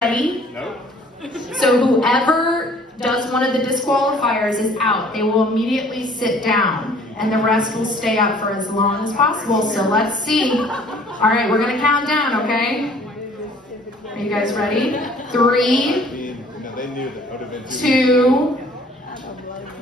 Ready? Nope. So whoever does one of the disqualifiers is out. They will immediately sit down and the rest will stay up for as long as possible. So let's see. All right, we're gonna count down, okay? Are you guys ready? Three, No, they knew that would have been too. two,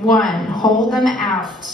one. Hold them out.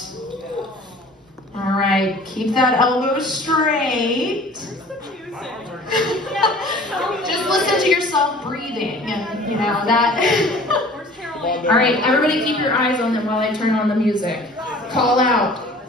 All right, keep that elbow straight. Just listen to yourself breathing and, you know, that. All right, everybody keep your eyes on them while I turn on the music. Call out.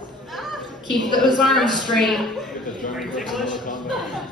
Keep those arms straight. Get the German people to look on there.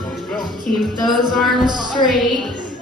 Let's go. Keep those arms straight.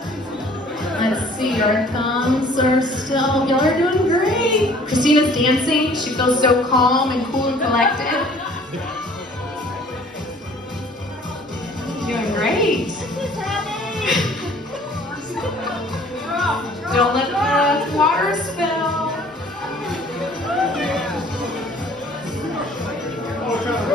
Let's see, our thumbs are still, y'all are doing great. Christina's dancing. She feels so calm and cool and collected. Doing great. Don't let the water spill.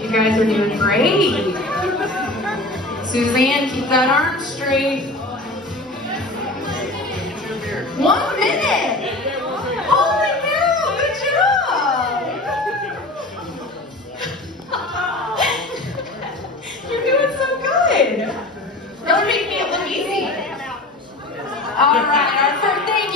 You guys are doing great. Suzanne, keep that arm straight.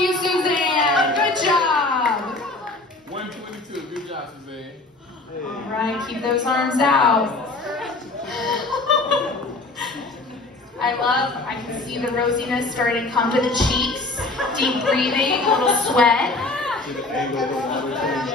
You, Suzanne. Good job. 122. Good job, Suzanne. All right, keep those arms out. I love, I can see the rosiness starting to come to the cheeks. Deep breathing, a little sweat. See the angle of the water change.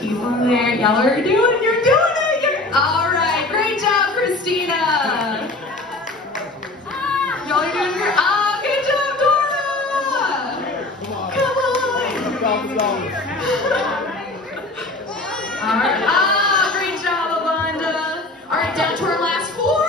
Keep them there. Y'all are doing it, you're doing it. You're, all right, great job, Christina. Dora. All right. Ah, great job, Amanda. All right, down to our last four.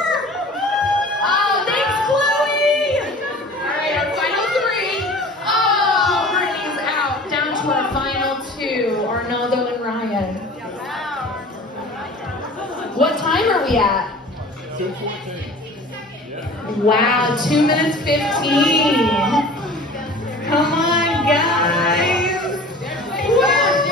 Oh, thanks, Chloe. All right, our final three. Oh, Brittany's out. Down to our final two, Arnaldo and Ryan. What time are we at? 214. Wow, two minutes 15.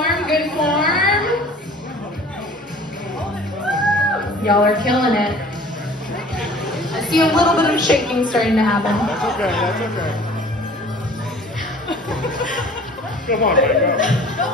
Form, good form. Y'all are killing it. I see a little bit of shaking starting to happen. That's okay. That's okay. Come on, man. Go.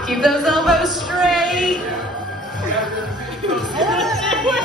Keep those elbows straight.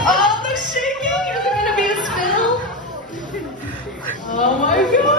Oh, the shaking! Is it gonna be a spill? Oh my gosh!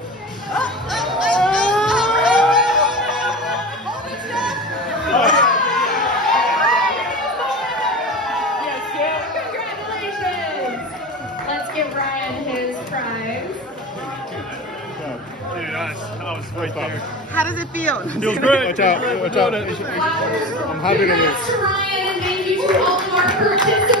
Dude, I was, I was right there. How does it feel? Feels great. Watch out. Watch out. I'm happy to lose. Congrats to Ryan and thank you to all of our participants.